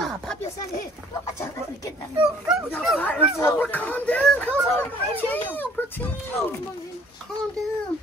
Ah, pop your side head. Watch out, we're getting that. We got fire for Calm down, calm down. Chill. Pretend. Calm down.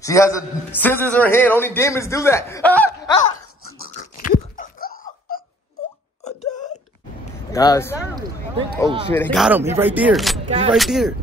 She has a scissors in her hand. Only demons do that. Ah, ah. Guys. Oh shit, they got him. He right there. He right there.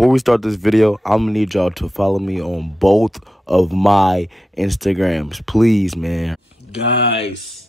Before we start this video, I'm gonna need y'all to follow me on both of my Instagrams. Please, man. Guys,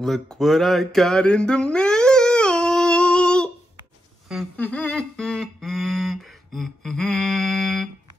look what I got in the mail.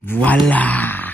Voila.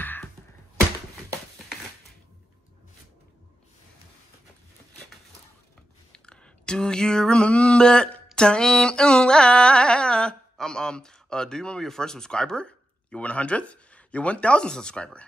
Do you remember time? Ooh, ah. Um, um, uh, do you remember your first subscriber? Your 100th? Your 1000th subscriber?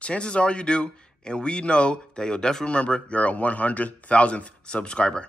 Chances are you do, and we know that you'll definitely remember your 100,000th subscriber.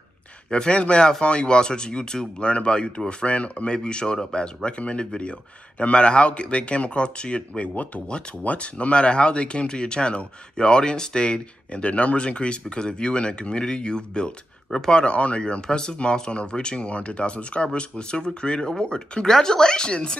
Your fans may have found you while searching YouTube, learn about you through a friend, or maybe you showed up as a recommended video. No matter how they came across to your wait, what the what what? No matter how they came to your channel, your audience stayed and their numbers increased because of you and the community you've built. We're proud to honor your impressive milestone of reaching 100,000 subscribers with Silver Creator Award. Congratulations!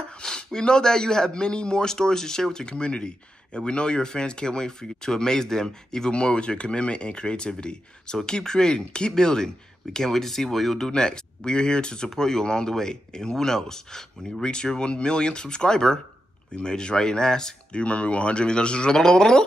we know that you have many more stories to share with your community, and we know your fans can't wait for you to amaze them even more with your commitment and creativity. So keep creating, keep building. We can't wait to see what you'll do next. We are here to support you along the way, and who knows, when you reach your 1 millionth subscriber, we may just write and ask, do you remember 100 million?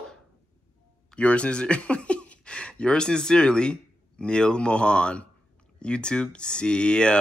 Yours sincerely, yours sincerely, Neal Mohan, YouTube CEO.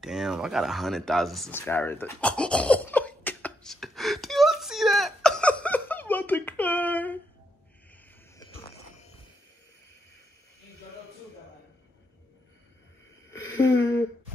Damn, I got a hundred thousand subscribers. Oh my gosh, do y'all see that? I'm about to cry.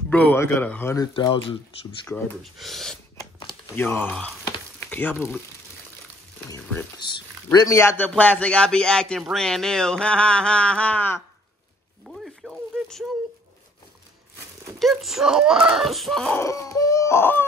Bro, I got a hundred thousand subscribers. Yo, can y'all believe? Let me rip this. Rip me out the plastic, I be acting brand new. Ha ha ha ha. Boy, if you don't get your get your ass on, boy.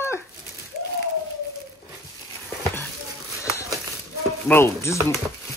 Bro, just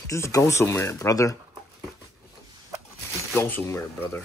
just go somewhere, brother. Just go somewhere, brother.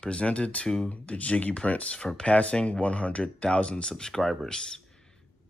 Presented to the Jiggy Prince for passing 100,000 subscribers.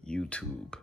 YouTube.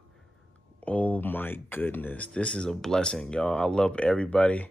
Oh my goodness. This is a blessing, y'all. I love everybody.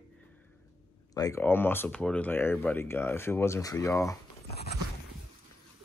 Like all my supporters, like everybody got. If it wasn't for y'all,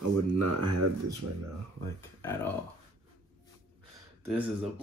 I would not have this right now. Like at all. This is a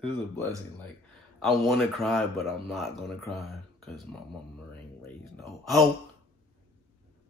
this is a blessing. Like I wanna cry, but I'm not gonna cry. Cause my mama ain't raised no hoe.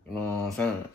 You know what I'm saying?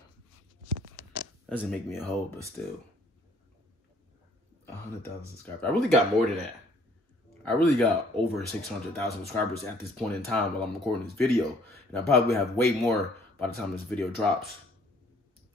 Doesn't make me a hoe, but still hundred thousand subscribers. I really got more than that. I really got over six hundred thousand subscribers at this point in time while I'm recording this video, and I probably have way more by the time this video drops.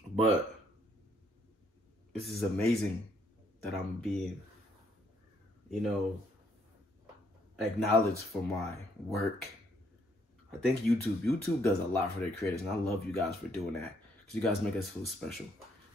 But this is amazing that I'm being, you know, acknowledged for my work. I think YouTube, YouTube does a lot for their creators, and I love you guys for doing that because you guys make us feel special,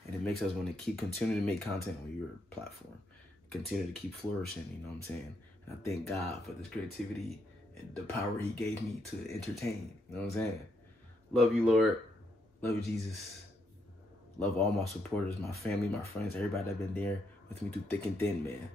and it makes us want to keep continuing to make content on your platform continue to keep flourishing, you know what I'm saying? And I thank God for this creativity and the power he gave me to entertain, you know what I'm saying? Love you, Lord. Love you, Jesus. Love all my supporters, my family, my friends, everybody that been there with me through thick and thin, man.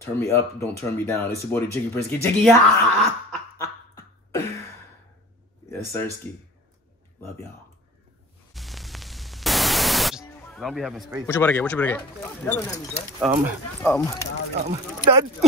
Turn me up, don't turn me down. It's the boy, the Jiggy Prince. Get jiggy, yeah! yes, Sirski. Love y'all. Don't be having space. What you about to get? What you about to get? Um, um, um, done.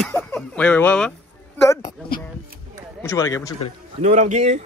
Wait, wait, what, what? done. What you about to get? What you about to You know what I'm getting?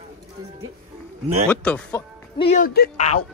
get? What the fuck? Neil, get out.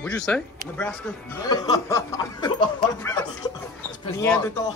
What'd you say? Nebraska. Neanderthal.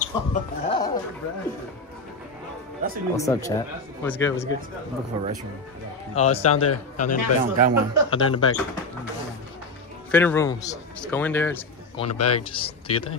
What's up, chat? What's good? What's good? I'm looking for a restroom. Oh, it's down there. Down there in the Got, back. got one. Down there in the back. Fitting rooms. Just go in there. Just go in the bag. Just do your thing.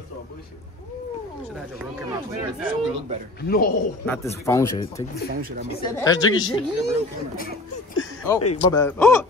No. Not this phone shit. Take this phone shit out my That's Jiggy shit. Oh, hey, my bad. Oh.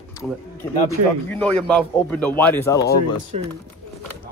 Now, Peacock, you know your mouth open the widest out of all of us.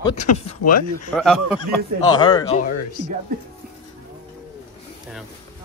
What the f- what? Oh, her. Oh, hers. Damn.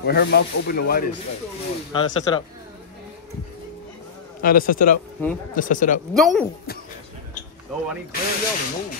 When her mouth open the widest. Like, Alright, let's test it out. Alright, let's test it out. Let's test it out. no. No, I need clear. Yo, no.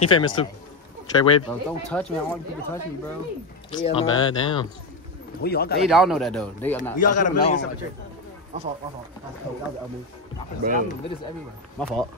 He famous too. Trey Wave. Bro, don't touch me. I don't want people to touch me, bro. My bad. Damn. We all got. They all know that though. They are not. We all got a people million know. separate. My fault. My fault. That was that was a move. Bro. It is everywhere. My fault.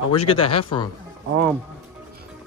Oh, where'd you get that hat from? Um,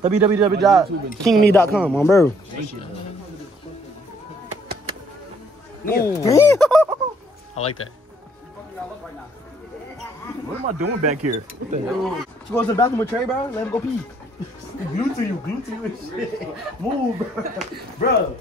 www.kingme.com, on bro. I like that. What am I doing back here? She goes to the bathroom with Trey, bro. Let him go pee. glue to you, glue to you and shit. Move, bro. bro.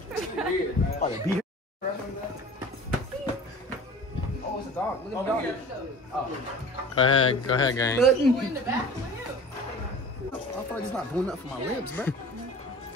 Oh, they beat her. Go ahead. Go ahead, gang. I thought he's not doing nothing for my lips, bro.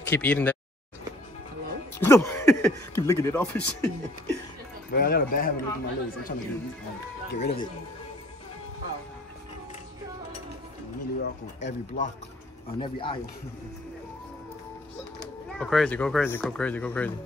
Keep eating that. no, keep licking it off and shit. Bro, I got a bad habit of licking my lips. I'm trying to get, like, get rid of it. Nearly off on every block, on every aisle. Go crazy. Go crazy. Go crazy. Go crazy.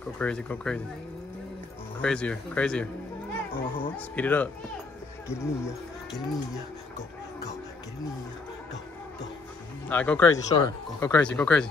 Go crazy. Go crazy. Crazier. Crazier. Uh huh. Speed it up. Get in here, get in here, go, go, get in here, go, go. Alright, go crazy. Show her. Go crazy. Go crazy.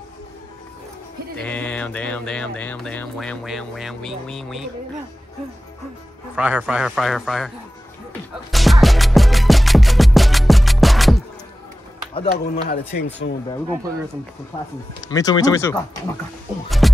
Damn, damn, damn, damn, damn. Wham, wham, wham. Wing, wing, wing. Fry her, fry her, fry her, fry her. Our dog gonna learn how to change soon, bro. We're gonna put her in some, some classes. Me too, me too, me too. Oh god, oh my god, oh my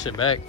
that shit back.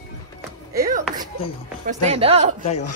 Ew. But stand up. Damn.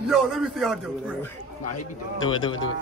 Yo, let me see how I do it. Nah, he be doing. Do it, do it, do it.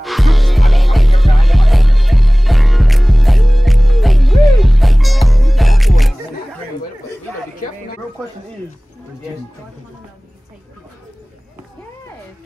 Real question is,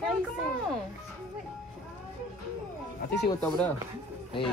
Come on. I think she looked over there. Hey.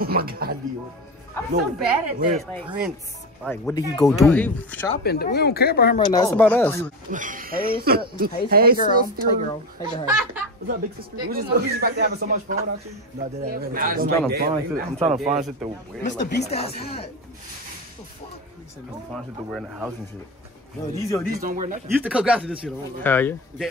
oh my god, Dio. I'm so bad at Where's that. Like, Prince? Like, what did he go Bro, do? he shopping. We don't care about him right now. It's Oh, about us. thought he Hey, sis- hey, hey, girl. sister. Hey, girl. Hey, girl. What's up, big sister? We just, we just back to having so much fun, aren't you? No, did I really? Nah, I'm trying to find shit. I'm trying to find shit to wear. Mr. Beast ass hat. What the fuck? I'm trying to find shit to wear in the house and shit. Yo, these yo, these don't wear nothing. you used to cook after this shit. Hell yeah. Damn.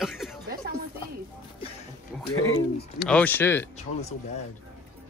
best I want these. Yo, Oh shit. trolling so bad.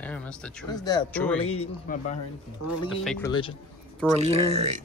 Damn, that's the truth. What's that? True. I'm not buying her anything. The fake religion. Thoroughly.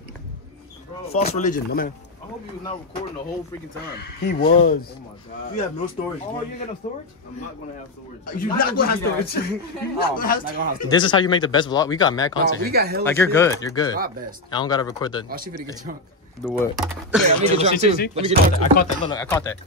False religion, no man. I hope you was not recording the whole freaking time. He was. Oh my god. We have no storage. Oh, man. you got a storage? I'm not gonna have storage. Uh, you're not gonna have storage. You're Oh, gonna have not gonna have storage. This is how you make the best vlog. We got mad content. we got hella like you're good. You're good. Not best. I don't gotta record the. Oh, she finna get drunk. The what? Yeah, let me get drunk See, see, too. see? Let me get drunk. that. I caught that. Look, look, I caught that.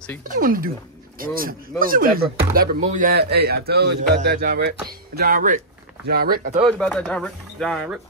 See? What you wanna do? Move, What move, you wanna Dapper, Dapper, move your ass. Hey, I told you about that, John Rick. John Rick. John Rick. I told you about that, John Rick. John Rick.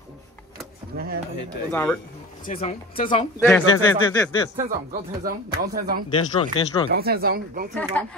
John Rick. Ten song. Ten song. There Dance, you go, dance, dance, dance, dance, dance. Ten song. Go ten song. Go ten song. Dance drunk, dance drunk. Go ten song. Go ten song.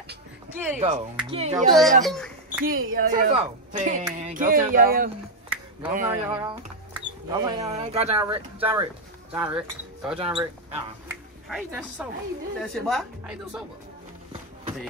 Get it. Go. Get it, Go yo, ten yo. song. Get it, yo, Ten yo. song. Ten. Go Get ten it, yo, yo. song. Go ten yo yo. Go ten yo yo. Go John Rick. John Rick. John Rick. Go John Rick. Uh. How you dance sober? That shit, boy. How you do sober? Hey,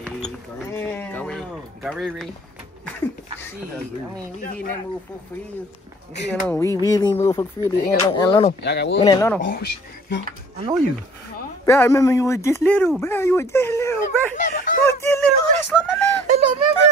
go Riri. Go Riri. Go Riri. I mean, we hitting that move for free. You know, we really move for free in Atlanta. Y'all got In wood? Atlanta. Oh shit, no, I know you. Bro, I remember you were just little, bro. You were just little, bro. You were just little. That's my man. Hello, man, man,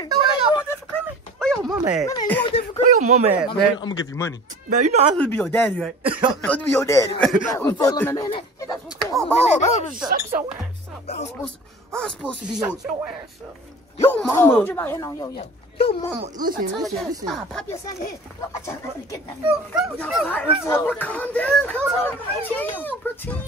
man. Where you want this for Christmas? Where your mama at? Man, you want this for Christmas? Where your mama at, man? I'm gonna give you money. Man, you know I'm supposed to be your daddy, right? I'm supposed to be your daddy, man. I'm supposed to. Oh, bro, bro, Shut your ass up. I'm supposed to. I'm supposed to be your Shut your ass up. your mama. you about hitting on yo yo. Yo, mama, listen, I told listen, you, listen. ah, pop your son here. Look, watch out, gonna get nothing. Y'all fighting for what? Calm down, calm down. Pretend,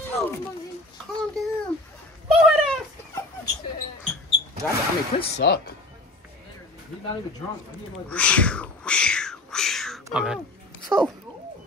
pretend. Calm down. I mean, Chris suck. He's not even drunk. My bad. So,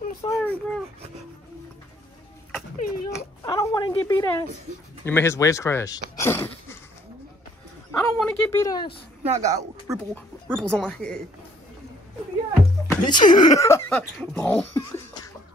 I'm sorry, bro. I don't want to get beat ass. You made his waves crash. I don't want to get beat ass. now I got ripple, ripples on my head. Boom.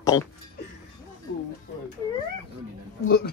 Boom. Look.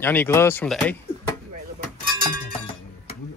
Y'all need gloves from the A?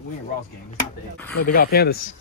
We in Ross gang. It's not the end. Look, they got pandas.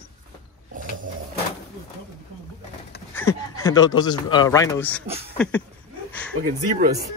those, those is uh, rhinos. Look at zebras.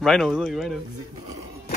rhinos, look, rhinos.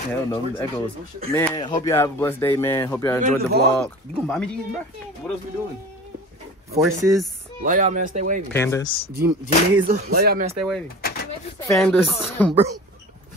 Hell no, them echoes. Man, hope y'all have a blessed day, man. Hope y'all enjoyed the vlog. You gonna buy me these, bro? What else we doing? Forces, Love y'all, man. Stay wavy. Pandas. G- Gmaze, Love y'all, man. Stay wavy. Fandas, bro.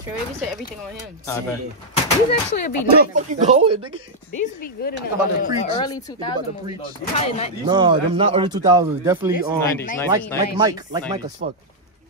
Sure, maybe say everything on him. I bet. These actually would be Where nice. the fuck you going, nigga? These would be good in a, about to uh, early 2000 movie. Probably ni- No, them not early 2000s. Definitely, um, 90s, 90s, like, 90s. like Mike, like Mike as fuck.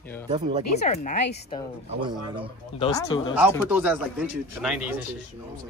Yeah. Definitely like These Mike. are nice though. I wouldn't wear them. Those two, those I'll two. put those as like vintage. the 90s and shit. you know what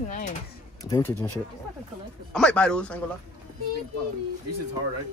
i'm nice. Vintage and shit. I might buy those, I ain't gonna lie. These is hard, right?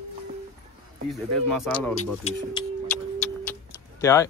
These, if there's my size, I would have bought this shit. Yeah, alright.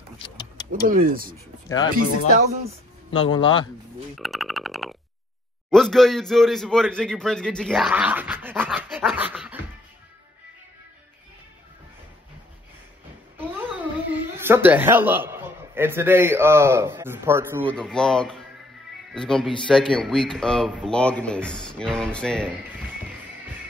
What them is? Yeah, alright. I'm not gonna lie. P6000s? Not gonna lie. What's good, YouTube? This your boy, the Jiggy Prince. Get Jiggy. Shut the hell up. And today, uh, this is part two of the vlog. This is gonna be second week of Vlogmas. You know what I'm saying?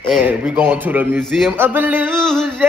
And we're going to the Museum of Illusions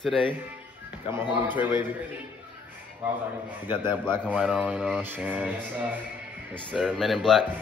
today. Got my homie Trey Wavy. You got that black and white on, you know what I'm saying? Yes, sir. Men in black.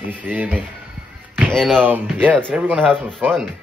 You feel me? And um, yeah, today we're gonna have some fun.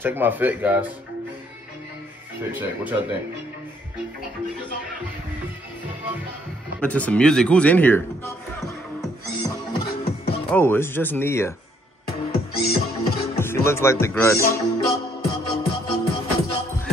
Check my fit, guys. Fit check. What y'all think? Into some music. Who's in here? Oh, it's just Nia. She looks like the Grudge.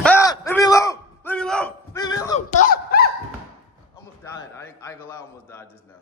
Ah! Leave me alone! Leave me alone! Leave me alone! Ah! Ah! Almost died. I ain't, I ain't gonna lie, I almost died just now.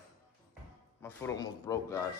My foot almost broke, guys.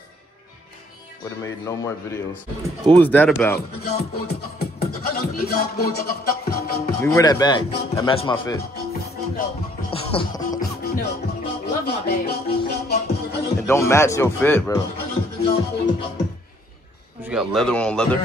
Would have made no more videos. Who was that about? Let me wear that bag. That matched my fit. No, no. love my bag. It don't match your fit, bro. She got leather on leather.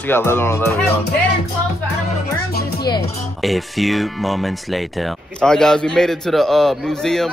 She got leather on leather, y'all. better clothes, but I don't want to wear them just yet. A few moments later. All right, guys, we made it to the uh, museum.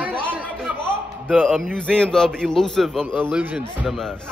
The uh, museums of elusive um, illusions, dumbass.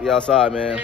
We outside, man.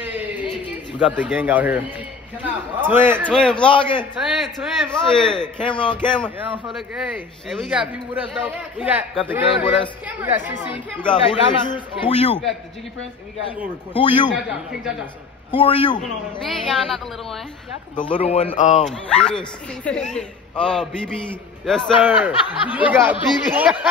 We got the gang out here. Twin, twin vlogging. Twin, twin, Shit, camera on camera. Yeah, for the game. Hey, we got people with us though. We got Got the gang with us. We got CC. We got who Yama. this? Who you? We got the Jiggy Prince, and we got Who you? King Jaja. Who are you? Big, y'all not the little one. The little one. Um, who this? Uh, BB. Yes, sir. We got BB.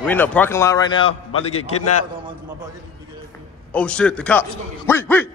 We in the parking lot right now, about to get kidnapped. Oh shit, the cops. Wait, wait.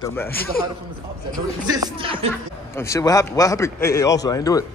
Dumbass. oh shit, what happened? What happened? Hey, hey, also, I didn't do it.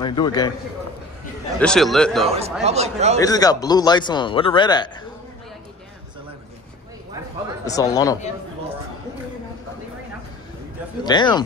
I didn't do it, gang. This shit lit though. They just got blue lights on. Where the red at? It's on Lono. Damn.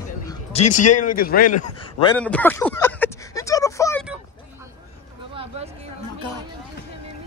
GTA niggas ran, ran in the parking lot. He trying to find him.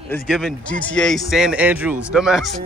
It's giving GTA San Andreas. Dumbass.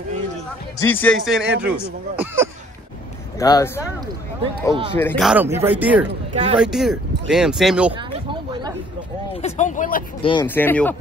GTA San Andreas. Guys. Oh shit, they got him. He right there. He right there. Damn, Samuel. His homeboy left. Damn, Samuel.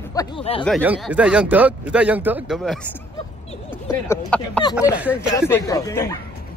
Is that young? Is that young Doug? Is that young Doug? Dumbass. You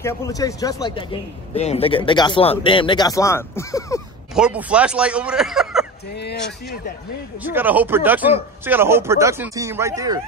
can't pull a chase just like that game. Damn, they got they got slime. Damn, they got slime. Portable flashlight over there. Damn, she is that nigga. she got a whole production. She got a whole production team right there.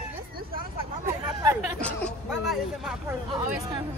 Always come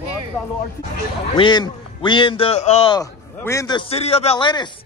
prepared. We in we in the uh we in the city of Atlantis.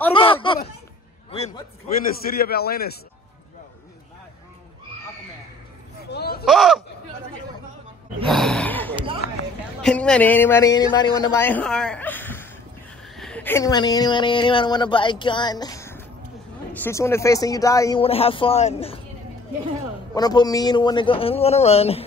Automatic. We in, we in the city of Atlantis. Oh! Anybody, anybody, anybody want to buy a heart? Anybody, anyone, anyone want to buy a gun? Shoot you in the face and you die and you want to have fun. Yeah. Want to put me in want to go and want to run.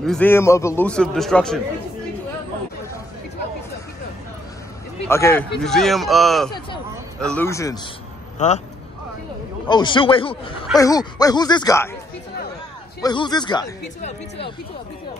Museum of Elusive Destruction. Okay, Museum of Illusions. Huh? Oh shoot, wait who wait who wait who's this guy? Wait, who's this guy?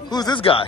Who's this guy?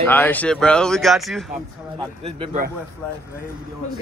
Alright shit bro, we got you. This big bro.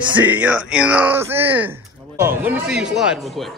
See ya, you know what I'm saying? Oh, let me see you slide real quick.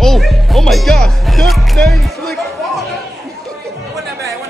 Oh, oh my gosh. Hip bang slick.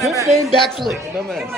Hip bang back slick. No man.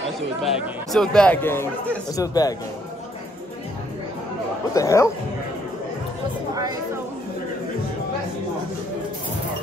That shit was bad game. That shit was bad game. That shit was bad game. What the hell?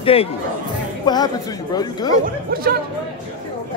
Gangy. What happened to you, bro? You good? What's your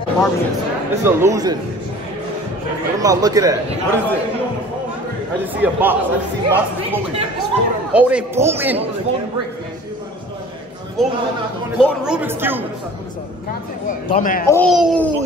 Marmions. This is a illusion. What am I looking at? What is it? I just see a box. I just see boxes floating. Oh, they floating. Floating bricks. Floating, floating Rubik's cube. Dumbass. Oh,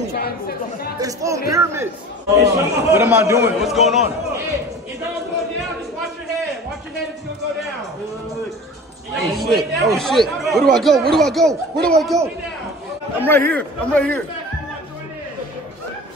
it's floating pyramids. What am I doing? What's going on? If don't go down, just watch your head. Watch your head, it's gonna go down. Oh shit! Oh shit! Where do I go? Where do I go? Where do I go? I'm right here. I'm right here.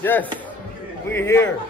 Yes, we're here.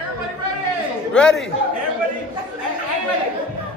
Everybody ready? Ready? Everybody, everybody.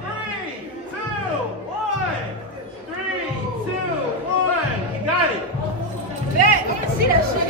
Three, two, one. Three, two, one. You got it. Bet. See that shit.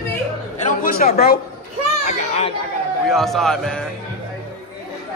Hey, don't push up, bro. We outside, man.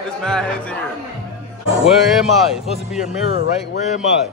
This mad heads in here. Where am I? It's supposed to be a mirror, right? Where am I?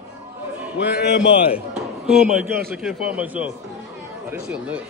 Where am I? Oh my gosh, I can't find myself. Oh, this shit lit.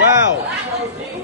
Wow.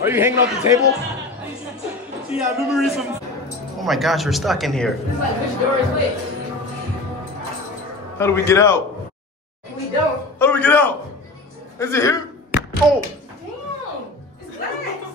Are you hanging off the table? Yeah, memories from. Oh my gosh, we're stuck in here. How do we get out? We don't. How do we get out? Is it here? Oh, Damn. It's glass.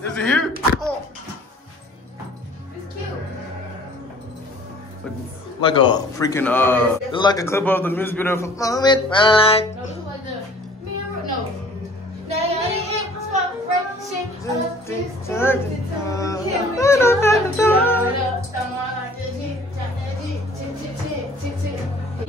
Is it here? Oh. It's cute. Like a freaking uh, it's like a clip of the music video from Moment. No, this is like the mirror. No.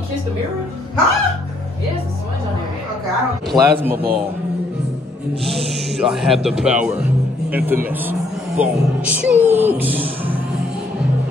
Kiss the mirror? Huh? Yes, the smudge on there. Okay, I don't. Plasma ball. I have the power. Infamous. Boom. Shoot.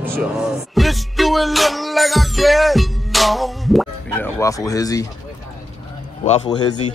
Sure. Bitch, do it look like I get no. Yeah, waffle hizzy. Waffle hizzy.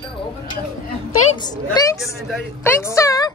Thanks, thanks, thanks, sir.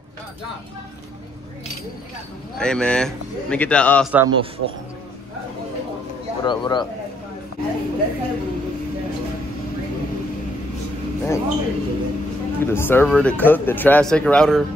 Hey man, let me get that uh star move. What up? What up? Dang. Get the server, the cook, the trash taker outer.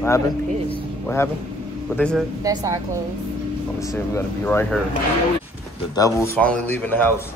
What happened? What happened? What they said? That's our clothes. Oh shit, we gotta be right here. The devil's finally leaving the house.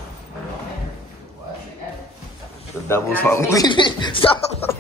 The devil's finally leaving. Stop.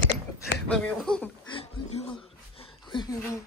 Leave me alone. Leave me alone. Leave me alone.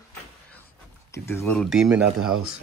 Get this little demon out the house.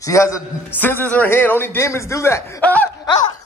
She has a scissors in her hand. Only demons do that. Ah, ah.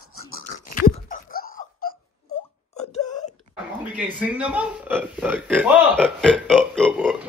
I died. You can't sing no more? I can't, I can't talk no more.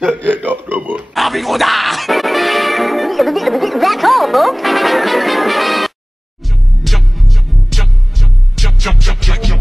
I can't talk no more. That's all, folks. jump, jump, jump, jump, jump, jump, jump.